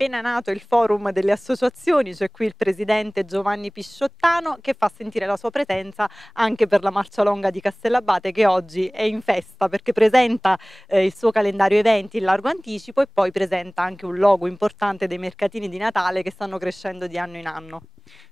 appena nato il forum delle associazioni, c'è qui il presidente Giovanni Pisciottano che fa sentire la sua presenza anche per la Marcia Longa di Castellabate che oggi è in festa perché presenta eh, il suo calendario eventi in largo anticipo e poi presenta anche un logo importante dei mercatini di Natale che stanno crescendo di anno in anno.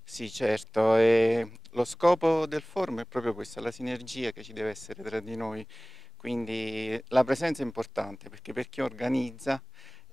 Sì, certo, e lo scopo del forum è proprio questa, la sinergia che ci deve essere tra di noi, quindi la presenza è importante perché per chi organizza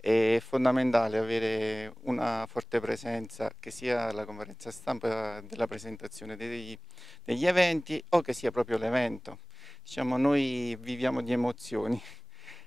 è fondamentale avere una forte presenza, che sia la conferenza stampa della presentazione degli, degli eventi o che sia proprio l'evento. Diciamo, noi viviamo di emozioni,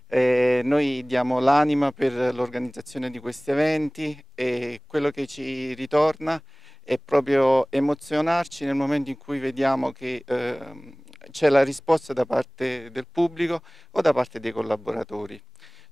eh, noi diamo l'anima per l'organizzazione di questi eventi e quello che ci ritorna è proprio emozionarci nel momento in cui vediamo che eh, c'è la risposta da parte del pubblico o da parte dei collaboratori.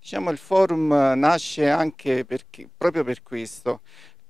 Diciamo il forum nasce anche perché, proprio per questo,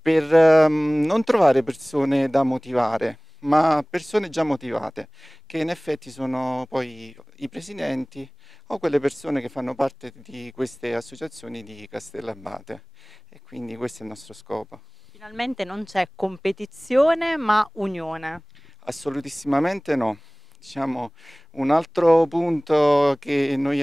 per um, non trovare persone da motivare, ma persone già motivate, che in effetti sono poi i presidenti o quelle persone che fanno parte di queste associazioni di Castellabate e quindi questo è il nostro scopo. Finalmente non c'è competizione ma unione. Assolutissimamente no. Diciamo, un altro punto che noi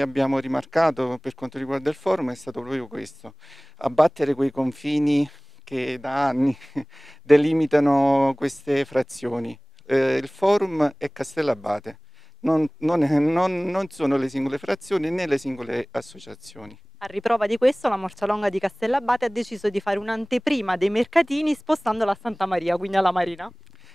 abbiamo rimarcato per quanto riguarda il forum è stato proprio questo, abbattere quei confini che da anni delimitano queste frazioni. Eh, il forum è Castellabate, non, non, non, non sono le singole frazioni né le singole associazioni. A riprova di questo la Morcialonga di Castellabate ha deciso di fare un'anteprima dei mercatini spostandola a Santa Maria, quindi alla Marina.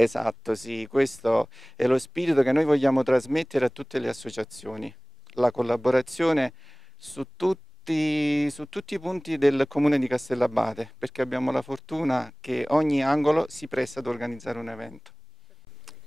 Esatto, sì, questo è lo spirito che noi vogliamo trasmettere a tutte le associazioni, la collaborazione su tutti, su tutti i punti del comune di Castellabate, perché abbiamo la fortuna che ogni angolo si presta ad organizzare un evento.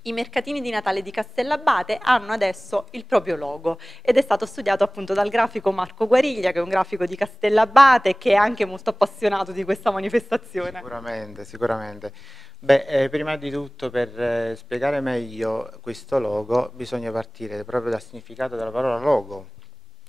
I mercatini di Natale di Castellabate hanno adesso il proprio logo ed è stato studiato appunto dal grafico Marco Guariglia che è un grafico di Castellabate che è anche molto appassionato di questa manifestazione. Sicuramente, sicuramente. Beh, eh, prima di tutto per eh, spiegare meglio questo logo bisogna partire proprio dal significato della parola logo.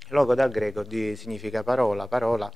Logo dal greco di, significa parola, parola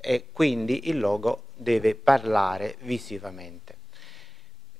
e quindi il logo deve parlare visivamente.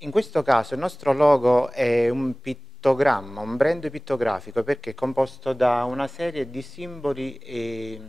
In questo caso il nostro logo è un pittogramma, un brand pittografico perché è composto da una serie di simboli e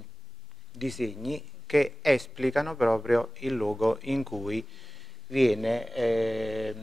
disegni che esplicano proprio il logo in cui viene, eh,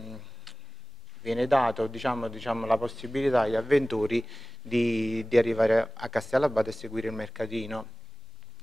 viene dato diciamo, diciamo, la possibilità agli avventori di, di arrivare a Castellabate e seguire il mercatino.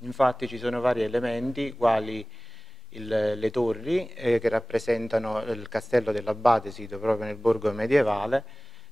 Infatti ci sono vari elementi quali il, le torri eh, che rappresentano il castello dell'Abate sito proprio nel borgo medievale,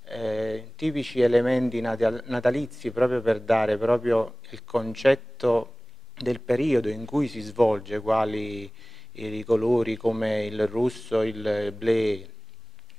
eh, tipici elementi natalizi proprio per dare proprio il concetto del periodo in cui si svolge, quali i colori come il russo, il blu e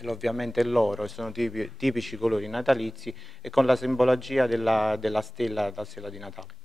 ovviamente l'oro, sono tipici colori natalizi e con la simbologia della, della stella, la stella di Natale.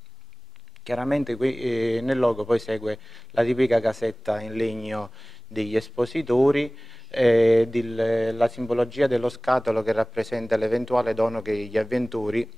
Chiaramente qui eh, nel logo poi segue la tipica casetta in legno degli espositori, eh, di, la simbologia dello scatolo che rappresenta l'eventuale dono che gli avventori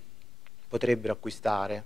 potrebbero acquistare.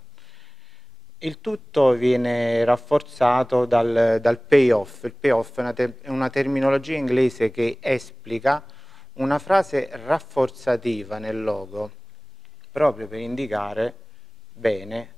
Il tutto viene rafforzato dal, dal payoff. Il payoff è una, te una terminologia inglese che esplica una frase rafforzativa nel logo, proprio per indicare bene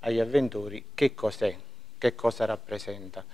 agli avventori che cos'è, che cosa rappresenta.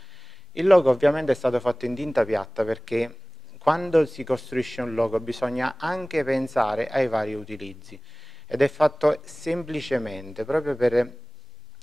Il logo ovviamente è stato fatto in tinta piatta perché quando si costruisce un logo bisogna anche pensare ai vari utilizzi ed è fatto semplicemente proprio per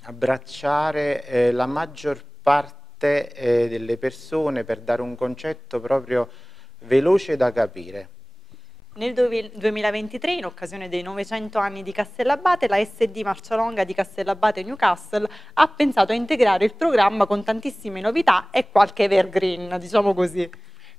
abbracciare eh, la maggior parte eh, delle persone per dare un concetto proprio veloce da capire. Nel 2023, in occasione dei 900 anni di Castellabate, la SD Marcialonga di Castellabate Newcastle ha pensato a integrare il programma con tantissime novità e qualche evergreen, diciamo così.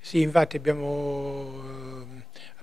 Sì, infatti abbiamo,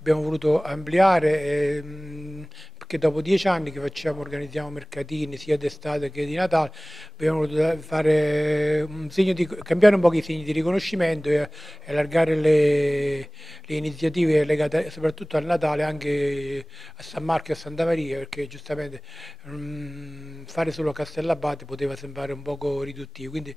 abbiamo voluto ampliare, eh, perché dopo dieci anni che facciamo, organizziamo mercatini sia d'estate che di Natale, abbiamo voluto un di, cambiare un po' i segni di riconoscimento e allargare le, le iniziative legate soprattutto al Natale anche a San Marco e a Santa Maria, perché giustamente um, fare solo Castellabate poteva sembrare un poco riduttivo, quindi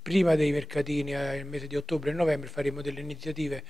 prima dei mercatini eh, nel mese di ottobre e novembre faremo delle iniziative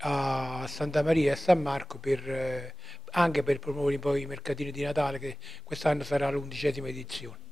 a Santa Maria e a San Marco per, eh, anche per promuovere poi i mercatini di Natale che quest'anno sarà l'undicesima edizione.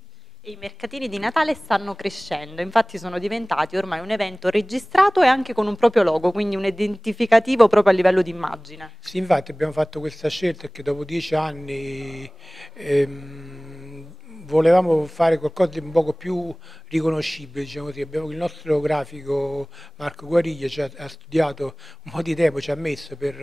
I mercatini di Natale stanno crescendo, infatti sono diventati ormai un evento registrato e anche con un proprio logo, quindi un identificativo proprio a livello di immagine. Sì, infatti abbiamo fatto questa scelta perché dopo dieci anni ehm, volevamo fare qualcosa di un poco più riconoscibile, diciamo così. Abbiamo il nostro grafico Marco Guariglia ci ha, ha, studiato un po' di tempo, ci ha messo per,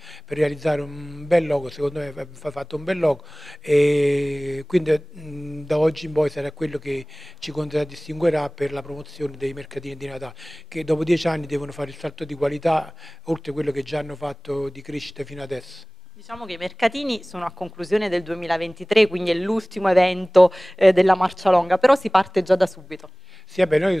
per, realizzare un bel logo, secondo me ha fatto un bel logo e quindi mh, da oggi in poi sarà quello che ci contraddistinguerà per la promozione dei mercatini di Natale, che dopo dieci anni devono fare il salto di qualità oltre quello che già hanno fatto di crescita fino adesso. Diciamo che i mercatini sono a conclusione del 2023, quindi è l'ultimo evento eh, della Marcia Longa, però si parte già da subito. Sì, vabbè, noi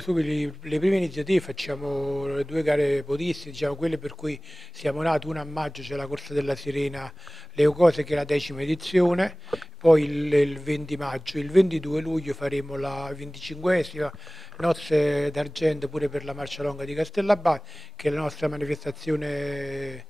subito le prime iniziative facciamo le due gare podistiche, diciamo quelle per cui siamo nati, una a maggio c'è la Corsa della Sirena Leocose che è la decima edizione, poi il, il 20 maggio, il 22 luglio faremo la 25esima Nozze d'Argento pure per la Marcia Longa di Castellabate, che è la nostra manifestazione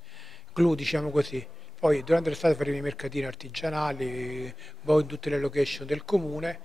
clou, diciamo così. Poi durante l'estate faremo i mercatini artigianali, un po' in tutte le location del comune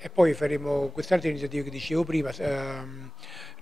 e poi faremo quest'altra iniziativa che dicevo prima, ehm,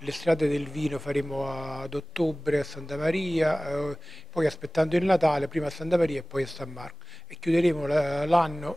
le strade del vino faremo ad ottobre a Santa Maria, eh, poi aspettando il Natale, prima a Santa Maria e poi a San Marco e chiuderemo l'anno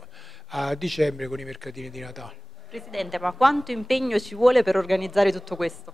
a dicembre con i mercatini di Natale. Presidente, ma quanto impegno ci vuole per organizzare tutto questo?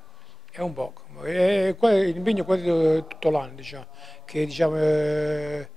È un poco, è l'impegno quasi tutto l'anno, diciamo, che diciamo, eh,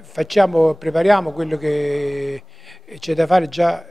facciamo, prepariamo quello che c'è da fare già,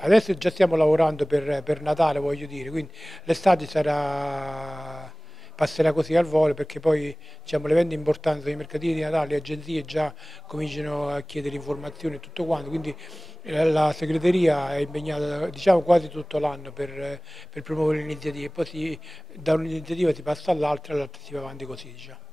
adesso già stiamo lavorando per, per Natale voglio dire, quindi l'estate sarà passerà così al volo perché poi diciamo, l'evento importante dei mercatini di Natale, le agenzie già cominciano a chiedere informazioni e tutto quanto, quindi eh, la segreteria è impegnata diciamo, quasi tutto l'anno per, per, promuovere l'iniziativa, poi si, da un'iniziativa si passa all'altra e all'altra si va avanti così. Diciamo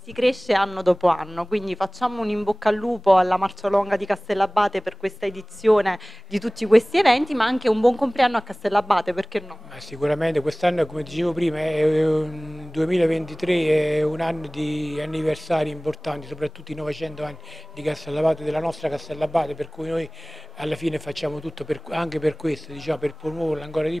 si cresce anno dopo anno, quindi facciamo un in bocca al lupo alla Marcia Longa di Castellabate per questa edizione di tutti questi eventi, ma anche un buon compleanno a Castellabate, perché no? Ma sicuramente quest'anno, come dicevo prima, un 2023 è un anno di anniversari importanti, soprattutto i 900 anni di Castellabate, della nostra Castellabate, per cui noi alla fine facciamo tutto per, anche per questo, diciamo, per promuoverla ancora di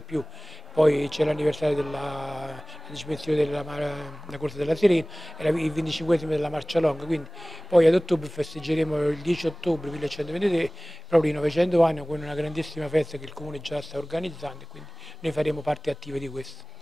più. Poi c'è l'anniversario della dispensione della, della Corsa della Sirena e il 25 della Marcia Longa, quindi poi ad ottobre festeggeremo il 10 ottobre 1123, proprio i 900 anni con una grandissima festa che il Comune già sta organizzando e quindi noi faremo parte attiva di questo.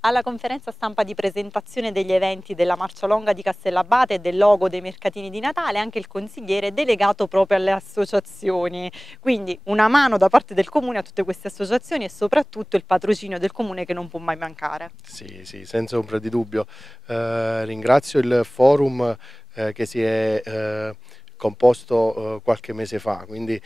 Alla conferenza stampa di presentazione degli eventi della Marcia Longa di Castellabate e del logo dei mercatini di Natale anche il consigliere delegato proprio alle associazioni, quindi una mano da parte del Comune a tutte queste associazioni e soprattutto il patrocinio del Comune che non può mai mancare. Sì, sì, senza ombra di dubbio. Eh, ringrazio il forum eh, che si è eh, composto eh, qualche mese fa, quindi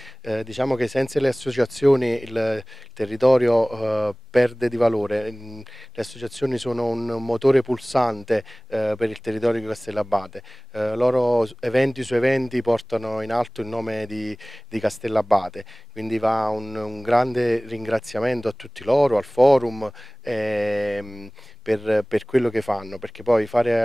eh, diciamo che senza le associazioni il, il territorio eh, perde di valore, mm, le associazioni sono un motore pulsante eh, per il territorio di Castellabate, eh, loro eventi su eventi portano in alto il nome di, di Castellabate, quindi va un, un, grande ringraziamento a tutti loro, al forum, ehm, per, per, quello che fanno, perché poi fare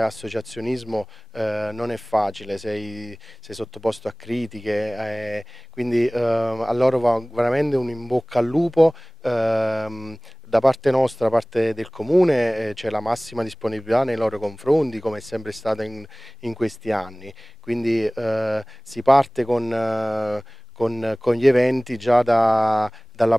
associazionismo eh, non è facile, sei, sei sottoposto a critiche, eh, quindi eh, a loro va veramente un in bocca al lupo, ehm, da parte nostra, da parte del comune, eh, c'è la massima disponibilità nei loro confronti, come è sempre stata in, in questi anni, quindi eh, si parte con eh, con, con, gli eventi già da, dalla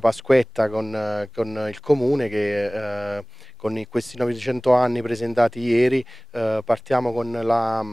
Pasquetta con, con, il comune che eh, con questi 900 anni presentati ieri eh, partiamo con la,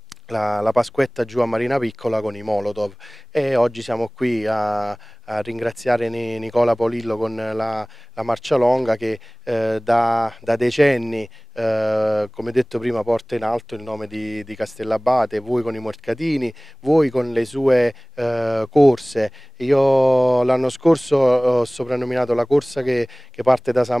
la, la, Pasquetta giù a Marina Piccola con i Molotov. E oggi siamo qui a, a ringraziare Nicola Polillo con la, la Marcia Longa che eh, da, da, decenni eh, come detto prima porta in alto il nome di, di Castellabate, voi con i Morcatini, voi con le sue eh, corse. Io l'anno scorso ho soprannominato la corsa che, che, parte da San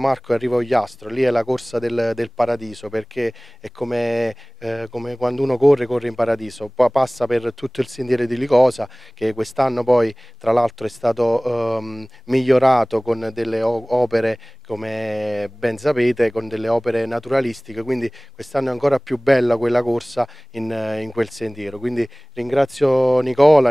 Marco e arriva a Ogliastro, lì è la corsa del, del paradiso perché è come, eh, come, quando uno corre, corre in paradiso, poi passa per tutto il sentiero di Licosa che quest'anno poi tra l'altro è stato ehm, migliorato con delle opere come ben sapete con delle opere naturalistiche quindi quest'anno è ancora più bella quella corsa in, in, quel sentiero. Quindi ringrazio Nicola,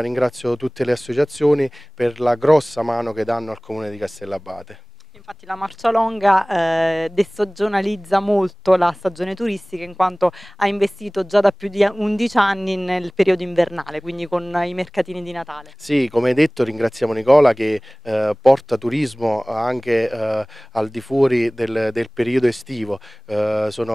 ringrazio tutte le associazioni per la grossa mano che danno al comune di Castellabate infatti la Marcia Longa eh, destagionalizza molto la stagione turistica in quanto ha investito già da più di 11 anni nel periodo invernale, quindi con i mercatini di Natale. Sì, come detto ringraziamo Nicola che eh, porta turismo anche eh, al di fuori del, del periodo estivo, eh, sono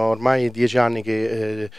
ormai dieci anni che eh,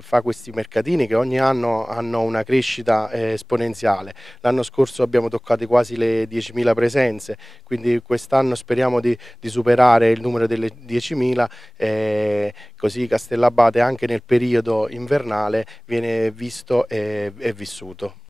fa questi mercatini che ogni anno hanno una crescita esponenziale. L'anno scorso abbiamo toccato quasi le 10.000 presenze, quindi quest'anno speriamo di, di superare il numero delle 10.000 eh, così Castellabate anche nel periodo invernale viene visto e, e vissuto.